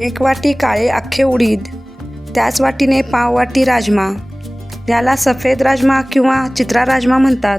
एक वाटी काळे अख्खे उडीद त्याच वाटीने पाव वाटी राजमा. याला सफेद राजमा किंवा चित्रा राजमा म्हणतात.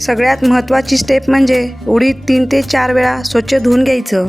सगळ्यात महत्त्वाची स्टेप म्हणजे उडीद तीन ते चार वेळा स्वच्छ धुवून घ्यायचं.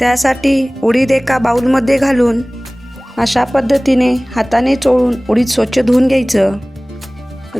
त्यासाठी उडीद एका बाऊलमध्ये घालून अशा पद्धतीने हाताने चोळून उडीद स्वच्छ धुवून घ्यायचं.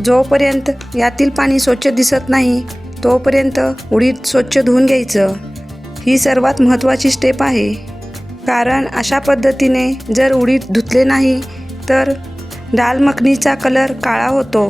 जोपर्यंत यातील पाणी स्वच्छ दिसत नाही तोपर्यंत उडीद स्वच्छ धुवून घ्यायचं. ही सर्वात महत्त्वाची स्टेप आहे. कारण अशा पद्धतीने जर उडीद धुतले नाही तर दाल मखनीचा कलर काळा होतो.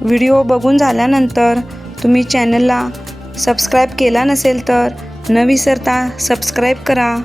व्हिडिओ बघून झाल्यानंतर तुम्ही चॅनलला सबस्क्राईब केला नसेल तर न विसरता सबस्क्राईब करा.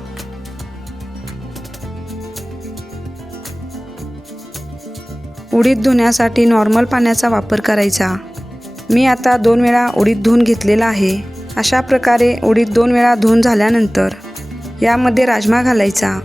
उडीद धुण्यासाठी नॉर्मल पाण्याचा वापर करायचा. मी आता दोन वेळा उडीद धुवून घेतलेला आहे. अशा प्रकारे उडीद दोन वेळा धुवून झाल्यानंतर यामध्ये राजमा घालायचा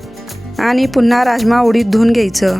आणि पुन्हा राजमा उडीत धुवून घ्यायचं.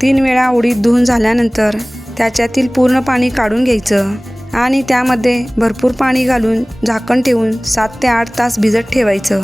तीन वेळा उडीद धुवून झाल्यानंतर त्याच्यातील पूर्ण पाणी काढून घ्यायचं आणि त्यामध्ये भरपूर पाणी घालून झाकण ठेवून सात ते आठ तास भिजत ठेवायचं.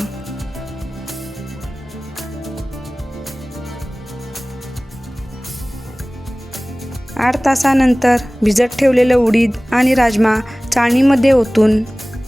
आठ तासानंतर भिजत ठेवलेलं उडीद आणि राजमा चाळणीमध्ये ओतून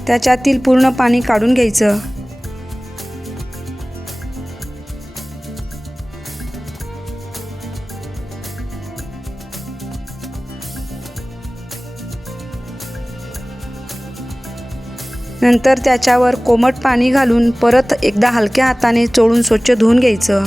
त्याच्यातील पूर्ण पाणी काढून घ्यायचं. नंतर त्याच्यावर कोमट पाणी घालून परत एकदा हलक्या हाताने चोळून स्वच्छ धुवून घ्यायचं.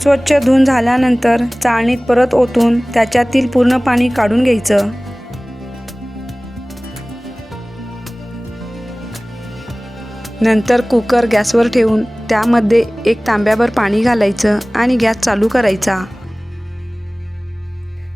स्वच्छ धुवून झाल्यानंतर चाळणीत परत ओतून त्याच्यातील पूर्ण पाणी काढून घ्यायचं. नंतर कुकर गॅसवर ठेवून त्यामध्ये एक तांब्याभर पाणी घालायचं आणि गॅस चालू करायचा.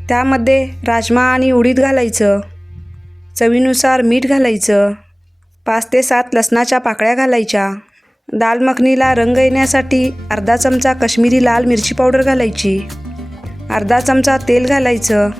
त्यामध्ये राजमा आणि उडीद घालायचं. चवीनुसार मीठ घालायचं. पाच ते सात लसणाच्या पाकळ्या घालायच्या. दाल मखनीला रंग येण्यासाठी अर्धा चमचा कश्मीरी लाल मिरची पावडर घालायची. अर्धा चमचा तेल घालायचं.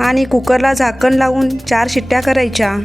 आणि कुकरला झाकण लावून चार शिट्ट्या करायच्या.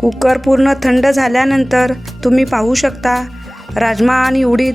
कुकर पूर्ण थंड झाल्यानंतर तुम्ही पाहू शकता राजमा आणि उडीद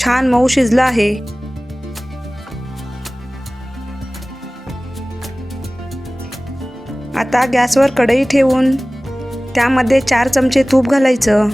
छान मऊ शिजला आहे. आता गॅसवर कढई ठेवून त्यामध्ये चार चमचे तूप घालायचं.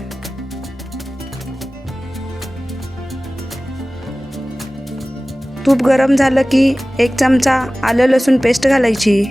तूप गरम झालं की एक चमचा आलं लसूण पेस्ट घालायची.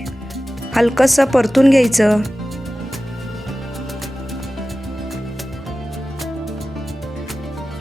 हलकंसं परतून घ्यायचं.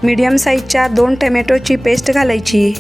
मीडियम साईजच्या दोन टमॅटोची पेस्ट घालायची.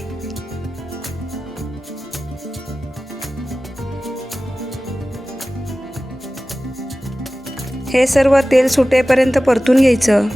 हे सर्व तेल सुटेपर्यंत परतून घ्यायचं.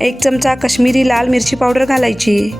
एक चमचा कश्मीरी लाल मिरची पावडर घालायची.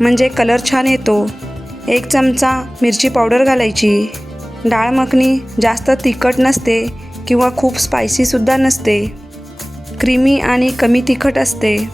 म्हणजे कलर छान येतो. एक चमचा मिरची पावडर घालायची. डाळ मखनी जास्त तिखट नसते किंवा खूप स्पायसीसुद्धा नसते. क्रीमी आणि कमी तिखट असते.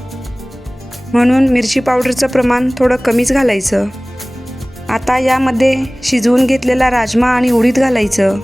म्हणून मिरची पावडरचं प्रमाण थोडं कमीच घालायचं. आता यामध्ये शिजवून घेतलेला राजमा आणि उडीद घालायचं.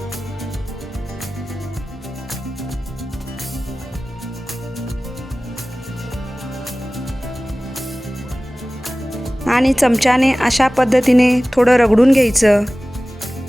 आणि चमच्याने अशा पद्धतीने थोडं रगडून घ्यायचं.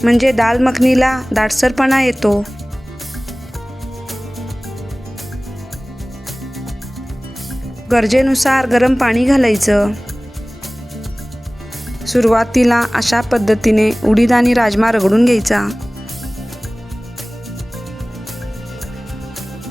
म्हणजे दाल मखनीला दाटसरपणा येतो. गरजेनुसार गरम पाणी घालायचं. सुरुवातीला अशा पद्धतीने उडीद आणि राजमा रगडून घ्यायचा.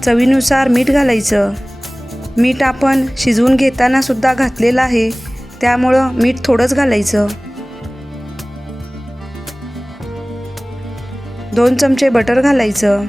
चवीनुसार मीठ घालायचं. मीठ आपण शिजवून घेताना सुद्धा घातलेलं आहे त्यामुळं मीठ थोडंच घालायचं. दोन चमचे बटर घालायचं.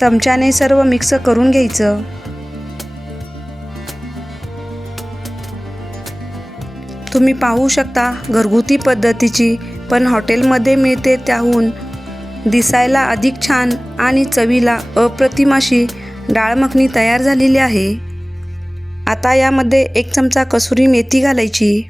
चमच्याने सर्व मिक्स करून घ्यायचं. तुम्ही पाहू शकता घरगुती पद्धतीची पण हॉटेलमध्ये मिळते त्याहून. दिसायला अधिक छान आणि चवीला अप्रतिम अशी डाळ मखनी तयार झालेली आहे. आता यामध्ये एक चमचा कसुरी मेथी घालायची.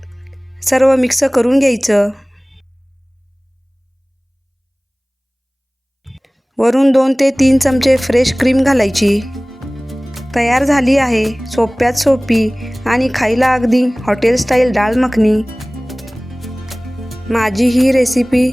सर्व मिक्स करून घ्यायचं. वरून दोन ते तीन चमचे फ्रेश क्रीम घालायची. तयार झाली आहे. सोप्यात सोपी आणि खायला अगदी हॉटेल स्टाईल डाळ मखनी. माझी ही रेसिपी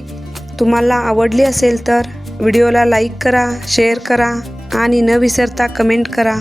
तुम्हाला आवडली असेल तर व्हिडिओला लाईक करा शेअर करा आणि न विसरता कमेंट करा.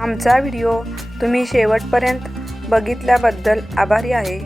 आमचा व्हिडिओ तुम्ही शेवटपर्यंत बघितल्याबद्दल आभारी आहे.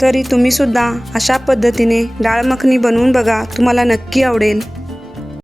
तरी तुम्हीसुद्धा अशा पद्धतीने डाळ मखनी बनवून बघा तुम्हाला नक्की आवडेल.